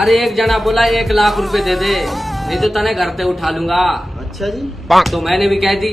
अरे एक जना बोला एक लाख रुपए दे दे नहीं तो तने घर पे उठा लूँगा अच्छा जी तो मैंने भी कह दी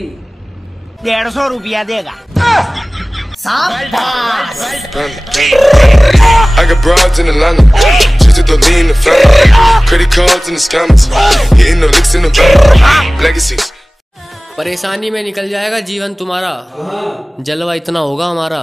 डेढ़ सौ रुपया देगा I got broads in Atlanta. Just to lean the family. Credit cards and the scammers. Hitting the licks in the van. Legacies. परेशानी में निकल जाएगा जीवन तुम्हारा जलवा इतना होगा हमारा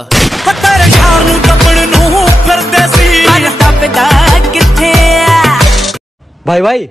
भाई भाई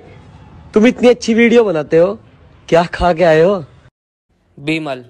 तुम इतनी अच्छी वीडियो बनाते हो? क्या खा के आए हो? बीमल।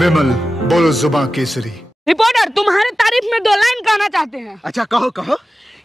विमल बोलो जुबा केसरी। रिपोर्टर तुम्हारे तारीफ़ में दो लाइन कहना चाहते हैं। अच्छा कहो कहो।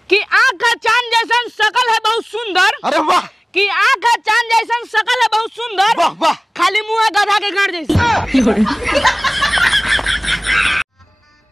कि आँख का चाँद जैसा शकल है बहुत सुंदर। अरे वाह। कि आँख का चाँद जैसा शकल है बहुत सुंदर। वाह वाह। खाली मुँह है गधा के गाड़ जैसा।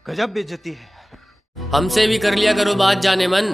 गजब बेइज्जती है। हमसे भी कर लिया करो बात जाने मन।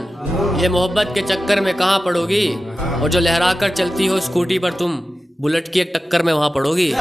ये मोहब्बत के चक्कर में कहाँ पड़ोगी? और जो लहरा कर चलती हो स्कूटी पर तुम बुलेट की एक टक्कर में वहाँ पड़ोगी?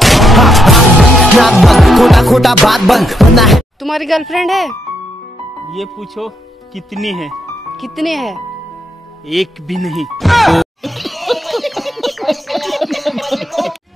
तुम्हारी गर्लफ्रेंड है? ये पूछो कितनी है? कितने है? एक भी नहीं।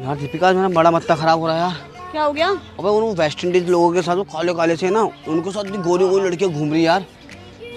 यार दीपिका आज मेरा बड़ा मत्ता खराब हो रहा है। यार क्या हो गया? अबे उन वेस्ट इंडीज लोगों के साथ वो काले काले से ना उनके साथ भी गोरी गोरी लड़कियाँ घूम रही यार।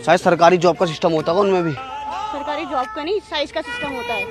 शायद सरकारी जॉब का सिस्टम होता होगा उनमें भी। सरकारी जॉब का नहीं साइज़ का सिस्टम होता है।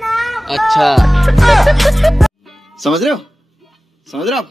अच्छा। समझ रहे हो? समझ रहे हो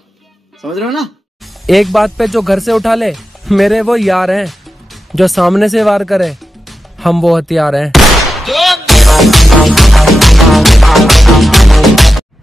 समझ रहे हो ना? एक बात पे जो घर से उठा ले मेरे वो यार हैं जो सामने से वार करे हम वो हथियार हैं।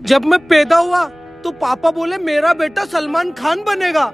जब मैं पैदा हुआ तो पापा बोले, मेरा बेटा सलमान खान बनेगा।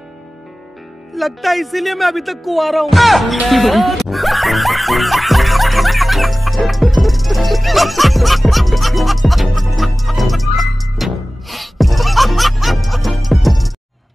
लगता है इसीलिए मैं अभी तक कुआरा हूँ।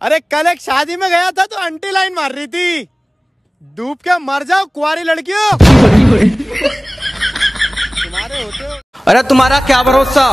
अरे, कल एक शादी में गया था तो आंटी लाइन मार रही थी। डूब के मर जाओ कुआरी लड़कियों। अरे, तुम्हारा क्या भरोसा?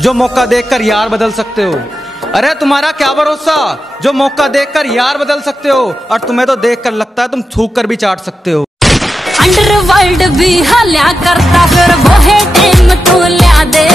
जो मौका देखकर यार बदल सकते हो। अरे तुम्हारा क्या भरोसा? जो मौका देखकर यार बदल सकते हो और तुम्हें तो देखकर लगता है तुम थूक कर भी चाट सकते हो। अंडरवर्ल्ड भी हल्या करता फिर वो है टीम तू ल्या दे।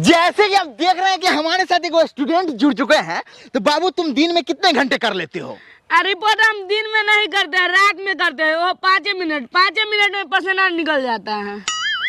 जैसे कि आप देख रहे हैं कि हमारे साथ एक स्टूडेंट जुड़ चुके हैं तो बाबू तुम दिन में कितने घंटे कर लेते हो? अरे रिपोर्ट हम दिन में नहीं करते हैं रात में करते हैं। वो पाँच मिनट पाँच मिनट में पसीना निकल जाता है।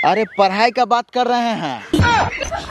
अरे पढ़ाई का बात कर रहे हैं।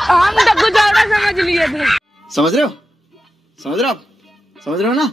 हम तो कुछ और समझ लिए थे। समझ रहे हो समझ रहे हो आप समझ रहे हो ना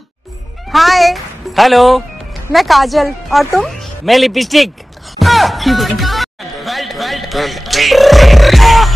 हाय हेलो मैं काजल और तुम मैं lipstick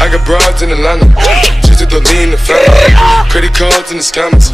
I got broads in Atlanta. Just to lean in the family. Credit cards and the scammers.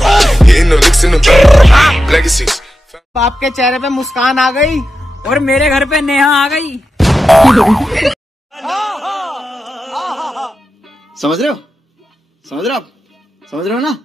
Hitting the licks in the van. Legacies. बाप के चेहरे पे मुस्कान आ गई और मेरे घर पे नेहा आ गई समझ रहे हो समझ रहे हो आप समझ रहे हो ना?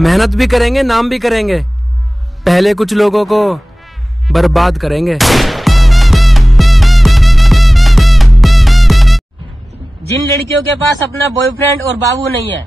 मेहनत भी करेंगे नाम भी करेंगे। पहले कुछ लोगों को बर्बाद करेंगे। जिन लड़कियों के पास अपना बॉयफ्रेंड और बाबू नहीं है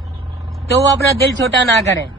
तो वो अपना दिल छोटा ना करें।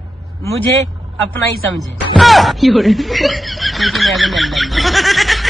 मुझे अपना ही समझे।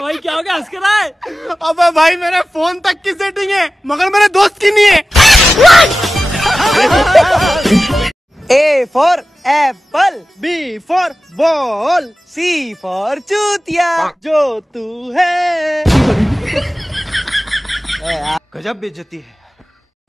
भाई क्या हो गया? हंस रहा है? अबे भाई मेरे फ़ोन तक की सेटिंग है मगर मेरे दोस्त की नहीं है। A for apple B for ball C for चूतिया जो तू है। गजब बेइज्जती है।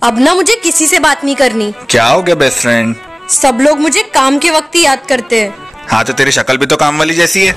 अब ना मुझे किसी से बात नहीं करनी। क्या हो गया बेस्ट फ्रेंड सब लोग मुझे काम के वक्त ही याद करते हैं। हाँ तो तेरी शक्ल भी तो काम वाली जैसी है।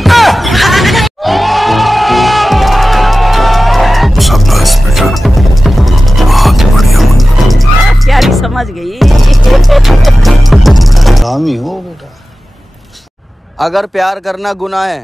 रामी हो बेटा। अगर प्यार करना गुनाह है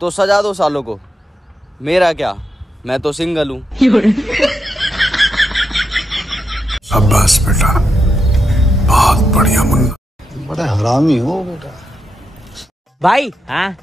तो सजा दो सालों को। मेरा क्या? मैं तो सिंगल हूँ। शाबाश बेटा बहुत बढ़िया मुन्ना। बड़ा हरामी हो बेटा। भाई हाँ?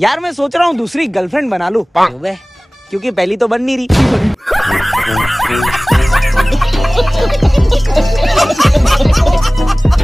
यार मैं सोच रहा हूँ दूसरी गर्लफ्रेंड बना लूँ। बे, क्योंकि पहली तो बन नहीं रही।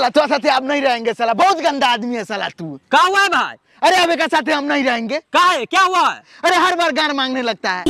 साला तो साथे आप नहीं रहेंगे साला। बहुत गंदा आदमी है साला तू। क्या हुआ है भाई? अरे अबे का साथे हम नहीं रहेंगे। क्या है? क्या हुआ है? अरे हर बार गान मांगने लगता है।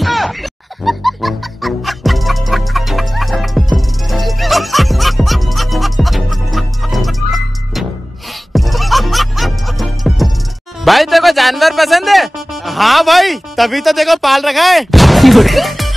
भाई तेरे को जानवर पसंद है? हाँ भाई तभी तो देखो पाल रखा है।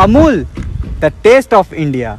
Amul, the taste of India.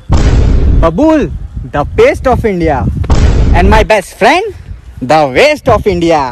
Babul, the paste of India. And my best friend, the waste of India.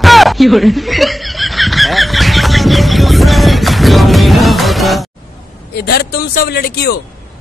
इधर तुम सब लड़कियों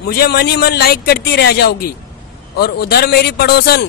मुझे मन मन लाइक करती रह जाओगी और उधर मेरी पड़ोसन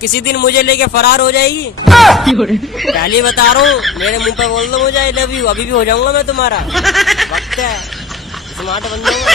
किसी दिन मुझे लेके फरार हो जाएगी पहले बता रहा हूँ मेरे मुँह पे बोल दो मुझे आई लव यू अभी भी हो जाऊँगा मैं तुम्हारा वक्त है स्मार्ट बन जाऊँगा।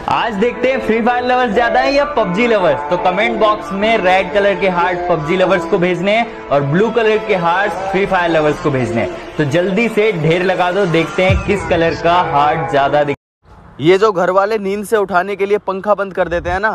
आज देखते हैं फ्री फायर लवर्स ज़्यादा है या पबजी लवर्स तो कमेंट बॉक्स में रेड कलर के हार्ट पबजी लवर्स को भेजने हैं और ब्लू कलर के हार्ट फ्री फायर लवर्स को भेजने हैं। तो जल्दी से ढेर लगा दो देखते हैं किस कलर का हार्ट ज़्यादा दिख ये जो घर वाले नींद से उठाने के लिए पंखा बंद कर देते हैं ना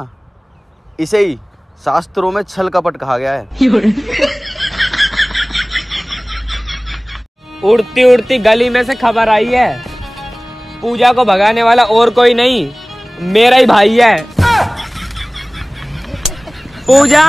इसे ही शास्त्रों में छल कपट कहा गया है। उड़ती उड़ती गली में से खबर आई है। पूजा को भगाने वाला और कोई नहीं मेरा ही भाई है। पूजा!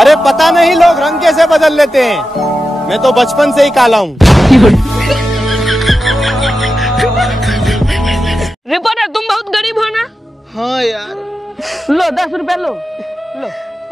अरे पता नहीं लोग रंग कैसे बदल लेते हैं। मैं तो बचपन से ही काला हूँ। रिपोर्टर तुम बहुत गरीब हो ना? हाँ यार। लो दस रुपए लो लो।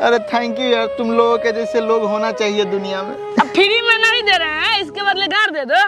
अरे थैंक यू यार तुम लोगों के जैसे लोग होना चाहिए दुनिया में। अब फ्री में नहीं दे रहे हैं इसके बदले गार दे दो।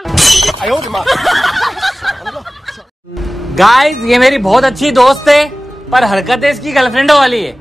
गाइस ये मेरी बहुत अच्छी दोस्त है पर हरकतें इसकी गर्लफ्रेंड वाली है।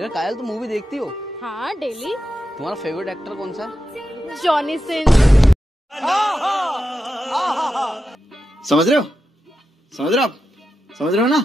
यार कायल तुम मूवी देखती हो? हाँ डेली तुम्हारा फेवरेट एक्टर कौन सा? जॉनी सिंह समझ रहे हो? समझ रहे हो आप? समझ रहे हो ना?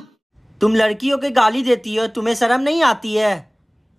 तुम लड़कियों के गाली देती हो तुम्हें शर्म नहीं आती है?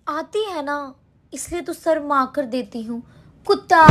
आती है ना इसलिए तो सर मार कर देती हूँ। कुत्ता।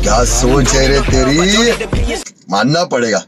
क्या सोच है रे तेरी? मानना पड़ेगा।